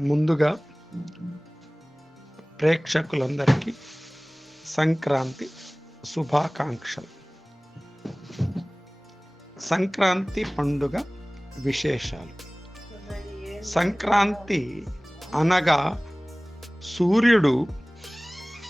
ముందుగా ప్రేక్షకులందరికీ సంక్రాంతి శుభాకాంక్షలు. సంక్రాంతి పండుగ విశేషాలు. సంక్రాంతి అనగా సూర్యుడు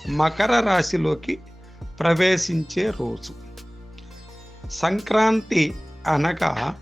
మకర రాశిలోకి ప్రవేశించే రోజు. సంక్రాంతి అనగా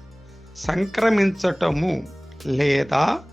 సంక్రమించటము లేదా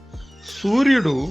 సూర్యుడు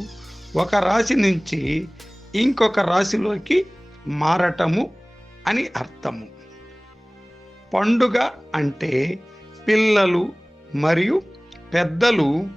ఒక రాశి నుంచి ఇంకొక రాశిలోకి మారటము అని అర్థము. పండుగ అంటే పిల్లలు మరియు పెద్దలు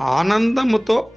ఆనందముతో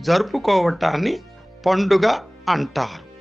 జరుపుకోవటాన్ని పండుగ అంటారు.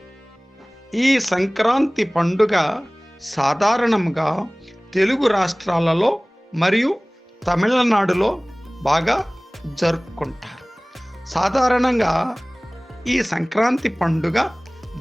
ఈ సంక్రాంతి పండుగ సాధారణంగా తెలుగు రాష్ట్రాలలో మరియు తమిళనాడులో బాగా జరుపుకుంటారు. సాధారణంగా ఈ సంక్రాంతి పండుగ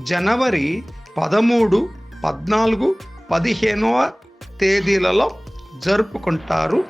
జనవరి పదమూడు పద్నాలుగు పదిహేనవ తేదీలలో జరుపుకుంటారు.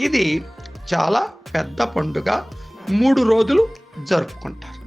ఇది చాలా పెద్ద పండుగ. మూడు రోజులు జరుపుకుంటారు.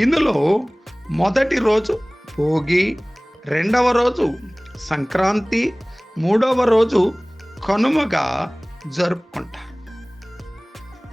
ఇందులో మొదటి రోజు భోగి రెండవ రోజు సంక్రాంతి మూడవ రోజు కనుమగా జరుపుకుంటారు.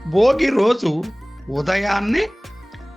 భోగి రోజు ఉదయాన్నే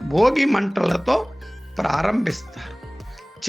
భోగి మంటలతో ప్రారంభిస్తారు.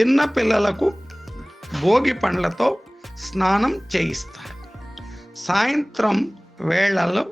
చిన్నపిల్లలకు భోగి పండ్లతో స్నానం చేయిస్తారు. సాయంత్రం వేళలో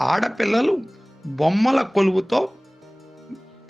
ఆడపిల్లలు బొమ్మల కొలువుతో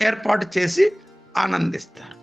ఏర్పాటు చేసి ఆనందిస్తారు.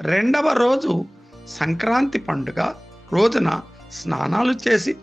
రెండవ రోజు సంక్రాంతి పండుగ రోజున స్నానాలు చేసి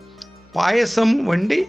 పాయసం వండి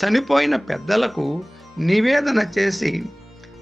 చనిపోయిన పెద్దలకు నివేదన చేసి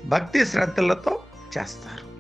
భక్తి శ్రద్ధలతో చేస్తారు.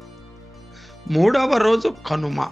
మూడవ రోజు కనుమ.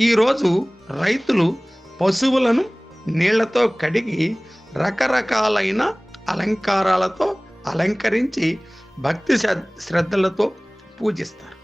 ఈరోజు రైతులు పశువులను నీళ్ళతో కడిగి రకరకాలైన అలంకారాలతో అలంకరించి భక్తి శ్రద్ధలతో పూజిస్తారు.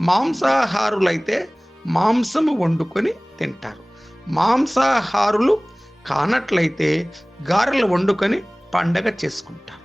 మాంసాహారులైతే మాంసము వండుకొని తింటారు. మాంసాహారులు కానట్లయితే గారెలు వండుకొని పండగ చేసుకుంటాం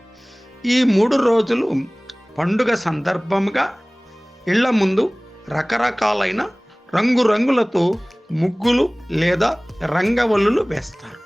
ఈ మూడు రోజులు పండుగ సందర్భంగా ఇళ్ళ ముందు రకరకాలైన రంగురంగులతో ముగ్గులు లేదా రంగవల్లులు వేస్తారు.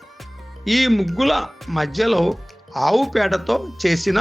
ఈ ముగ్గుల మధ్యలో ఆవు పేడతో చేసిన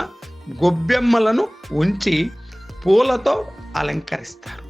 గొబ్బెమ్మలను ఉంచి పూలతో అలంకరిస్తారు.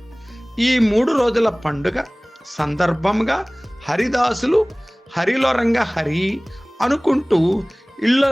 ఈ మూడు రోజుల పండుగ సందర్భంగా హరిదాసులు హరిలో రంగ హరి అనుకుంటూ ఇళ్ళ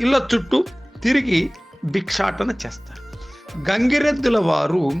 ఇళ్ళ చుట్టూ తిరిగి భిక్షాటన చేస్తారు. గంగిరెద్దుల వారు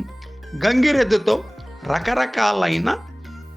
గంగిరెద్దుతో రకరకాలైన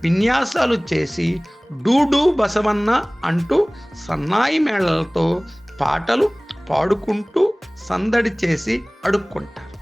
విన్యాసాలు చేసి డూడు బసవన్న అంటూ సన్నాయి మేళలతో పాటలు పాడుకుంటూ సందడి చేసి అడుక్కుంటారు.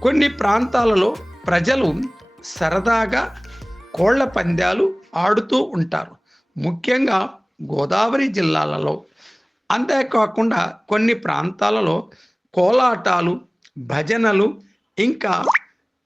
కొన్ని ప్రాంతాలలో ప్రజలు సరదాగా కోళ్ళ పందాలు ఆడుతూ ఉంటారు. ముఖ్యంగా గోదావరి జిల్లాలలో. అంతేకాకుండా కొన్ని ప్రాంతాలలో కోలాటాలు భజనలు ఇంకా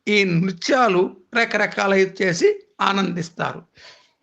ఈ నృత్యాలు రకరకాలై చేసి ఆనందిస్తారు.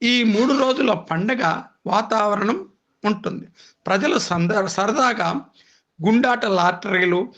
ఈ మూడు రోజుల పండగ వాతావరణం ఉంటుంది. ప్రజలు సంద సరదాగా గుండాట లాటరీలు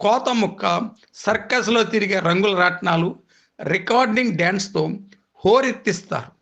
కోత ముక్క సర్కస్లో తిరిగే రంగుల రాట్నాలు రికార్డింగ్ డ్యాన్స్తో హోరెత్తిస్తారు.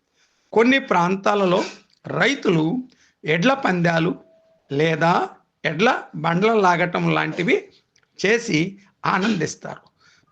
కొన్ని ప్రాంతాలలో రైతులు ఎడ్ల పందాలు లేదా ఎడ్ల బండ్ల లాగటం లాంటివి చేసి ఆనందిస్తారు.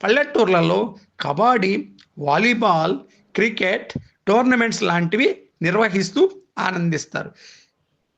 పల్లెటూర్లలో కబడ్డీ వాలీబాల్ క్రికెట్ టోర్నమెంట్స్ లాంటివి నిర్వహిస్తూ ఆనందిస్తారు.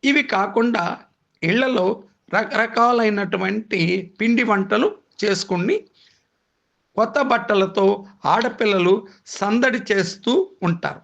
ఇవి కాకుండా ఇళ్ళలో రకరకాలైనటువంటి పిండి వంటలు చేసుకుని కొత్త బట్టలతో ఆడపిల్లలు సందడి చేస్తూ ఉంటారు.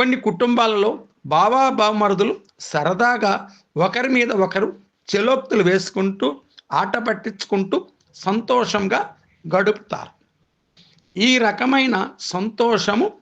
కొన్ని కుటుంబాలలో బావా బావమరుదులు సరదాగా ఒకరి మీద ఒకరు చెలోక్తులు వేసుకుంటూ ఆట పట్టించుకుంటూ సంతోషంగా గడుపుతారు. ఈ రకమైన సంతోషము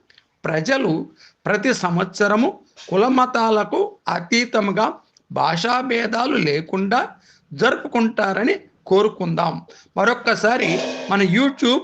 ప్రజలు ప్రతి సంవత్సరము కులమతాలకు అతీతముగా భాషా భేదాలు లేకుండా జరుపుకుంటారని కోరుకుందాం. మరొక్కసారి మన యూట్యూబ్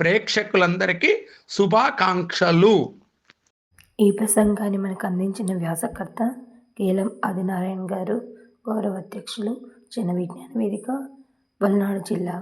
ప్రేక్షకులందరికీ శుభాకాంక్షలు. ఈ ప్రసంగాన్ని మనకు అందించిన వ్యాసకర్త కేలం ఆదినారాయణ గారు గౌరవ అధ్యక్షులు జన విజ్ఞాన వేదిక పల్నాడు జిల్లా